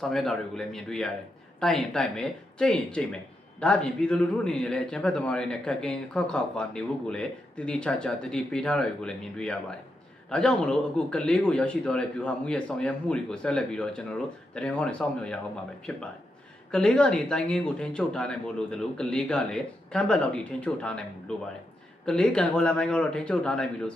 ဆောင်ရွက်တာတွေကိုလည်းမြင်တွေ့ရတယ်။တိုက်ရင်တိုက်မယ်ကြိတ်ရင်ကြိတ်မယ်။ဒါအပြင်ပြည်သူလူထုအနေနဲ့လည်းအကြံဖက်သမားတွေနဲ့ခက်ကင်းခွက်ခွက်ခွာနေဖို့ကိုလည်းတည်တည်ချာချာတတိပေးထားတာတွေကိုလည်းမြင်တွေ့ရပါတယ်။ဒါကြောင့်မလို့အခုကလေးကိုရောက်ရှိသွားတဲ့ဗျူဟာမှုရဲ့ဆောင်ရွက်မှုတွေကိုဆက်လက်ပြီးတော့ကျွန်တော်တို့တရင်ကောင်းနဲ့စောင့်မျှော်ရအောင်ပါပဲဖြစ်ပါတယ်။ကလေးကနေတိုင်းငင်းကိုထင်းချုပ်ထားနိုင်ဖို့လိုသလိုကလေးကလည်းခမ်းဘက်လောက်ထိထင်းချုပ်ထားနိုင်မှုလိုပါတယ်။ကလေးကန်ခေါ်လာမိုင်းကတော့ထင်းချုပ်ထားနိုင်ပြီလို့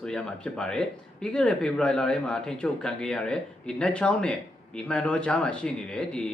ဆိုရမှာဖြစ်ပါတယ်။ပြီးခဲ့တဲ့ဖေဖော်ဝါရီလထဲမှာထင်းချုပ်ခံခဲ့ရတဲ့ဒီနက်ချောင်းနဲ့ ဒီမှန်တော်ကြားမှာရှိနေတဲ့ဒီ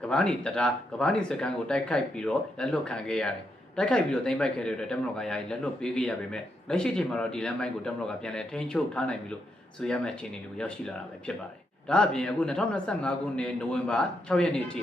ကဘာနီတတာကဘာနီစကန်ကိုတိုက်ခိုက်ပြီးတော့လက်လွတ်ခံခဲ့ရတယ်။တိုက်ခိုက်ပြီးတော့တင်ပိုက်ခဲ့တဲ့အတွက်တမန်တော်ကယာယီလက်လွတ်ပေးခဲ့ရပေမဲ့လက်ရှိချိန်မှာတော့ဒီလမ်းမိုင်းကိုတမန်တော်ကပြန်လည်ထင်းချုပ်ထားနိုင်ပြီလို့ဆိုရမယ့်အခြေအနေတွေကိုရောက်ရှိလာတာပဲဖြစ်ပါတယ်။ဒါအပြင်အခု2025ခုနှစ်နိုဝင်ဘာ6ရက်နေ့အထိ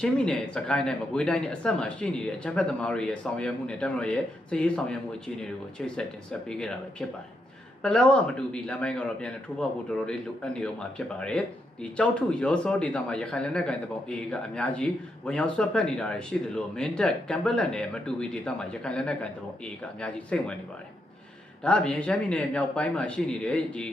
ချင်းမီနယ်စကိုင်းနဲ့မကွေးတိုင်းနဲ့အဆက်မှာရှိနေတဲ့အချမ်းဖက်သမားတွေရဲ့ဆောင်ရွက်မှုနဲ့တမန်တော်ရဲ့စည်ရေးဆောင်ရွက်မှုအခြေအနေတွေကိုချိတ်ဆက်တင်ဆက်ပေးခဲ့တာပဲဖြစ်ပါတယ်။ ပလောဝမတူပြီးလမ်းမိုင်းကတော့ပြန်လည်ထိုးဖောက်ဖို့တော်တော်လေးလိုအပ်နေအောင်မှာဖြစ်ပါတယ်။ဒီကြောက်ထုရောစောဒေတာမှာရခိုင်လက်နက်ကိုင်တပ်ပေါင်း AA ကအများကြီးဝင်ရောက်ဆွတ်ဖက်နေတာတွေရှိတယ်လို့မင်းတက်ကမ်ပလက်နဲ့မတူဘီဒေတာမှာရခိုင်လက်နက်ကိုင်တပ်ပေါင်း AA ကအများကြီးစိတ်ဝင်နေပါတယ်။ဒါအပြင်ရှမ်းပြည်နယ်မြောက်ပိုင်းမှာရှိနေတဲ့ဒီ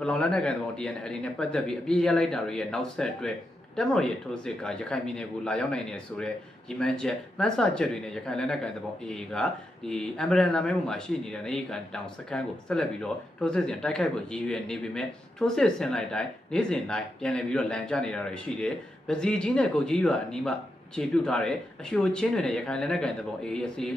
ပလောင်လက်နက်ကိုင်တပ်ပေါင်း TNL နဲ့ပတ်သက်ပြီးအပြည့်ရလိုက်တာတွေရဲ့နောက်ဆက်တွဲ တက်မတော်ရဲ့ထိုးစစ်ကရခိုင်ပြည်နယ်ကိုလာရောက်နိုင်တယ်ဆိုတော့ရီမန်းချက်မှတ်ဆချက်တွေနဲ့ရခိုင်လက်နက်ကိုင်တပ်ပေါင်း AA ကဒီအမ်ဘရန်လာမဲမှာရှိနေတဲ့နေကန်တောင်စခန်းကိုဆက်လက်ပြီးတော့ထိုးစစ်စဉ်တိုက်ခိုက်ဖို့ရည်ရွယ်နေပေမဲ့ထိုးစစ်ဆင်လိုက်တိုင်းနေ့စဉ်တိုင်းပြန်လည်ပြီးတော့လမ်းကျနေတာတွေရှိတယ်။ဗစီကြီးနဲ့ကုတ်ကြီးရွာအနီးမှာခြေပြုတ်ထားတဲ့အရှိုချင်းတွေနဲ့ရခိုင်လက်နက်ကိုင်တပ်ပေါင်း AA ရဲ့စီး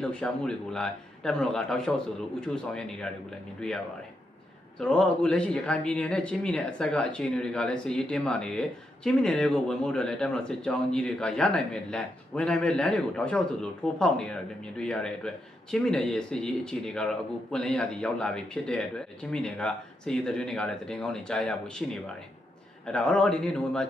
လှုပ်ရှားမှုတွေကိုလာတက်မတော်ကတောက်လျှောက်ဆိုလိုဥချိုးဆောင်ရွက်နေတာတွေကိုလည်းမြင်တွေ့ရပါတယ်။ ဆိုတော့အခုလက်ရှိရခိုင်ပြည်နယ်နဲ့ချင်းပြည်နယ်အဆက်ကအခြေအနေတွေကလည်းစစ်ရေးတင်းမာနေတယ်။ချင်းပြည်နယ်တွေကိုဝင်မှုအတွက်လည်းတက်မတော်စစ်ကြောင်းကြီးတွေကရနိုင်မဲ့လမ်းဝင်နိုင်မဲ့လမ်းတွေကိုတောက်လျှောက်ဆိုလိုထိုးဖောက်နေတာတွေမြင်တွေ့ရတဲ့အတွက်ချင်းပြည်နယ်ရဲ့စစ်ရေးအခြေအနေကတော့အခုပွင့်လင်းရသည်ရောက်လာပြီဖြစ်တဲ့အတွက်ချင်းပြည်နယ်ကစစ်ရေးသတင်းတွေကလည်းသတင်းကောင်းတွေကြားရဖို့ရှိနေပါတယ်။အဲဒါကတော့ဒီနေ့နိုဝင်ဘာ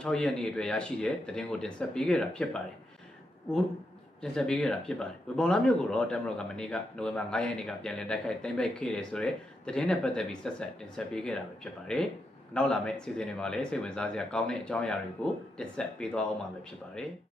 6ရက်နေ့အတွက်ရရှိတဲ့သတင်းကိုတင်ဆက်ပေးခဲ့တာဖြစ်ပါတယ်။ ဟိုတင်ဆက်ပေးခဲ့တာဖြစ်ပါတယ်။ဝေပုံလာမြို့ကိုတော့တမတော်ကမနေ့ကနိုဝင်ဘာ9ရက်နေ့ကပြန်လည်တိုက်ခိုက်သိမ်းပိုက်ခဲ့တယ်ဆိုတော့သတင်းနဲ့ပတ်သက်ပြီးဆက်ဆက်တင်ဆက်ပေးခဲ့တာပဲဖြစ်ပါတယ်။နောက်လာမယ့်အစီအစဉ်တွေမှာလည်းစိတ်ဝင်စားစရာကောင်းတဲ့အကြောင်းအရာတွေကိုတင်ဆက်ပေးသွားအောင်မှာပဲဖြစ်ပါတယ်။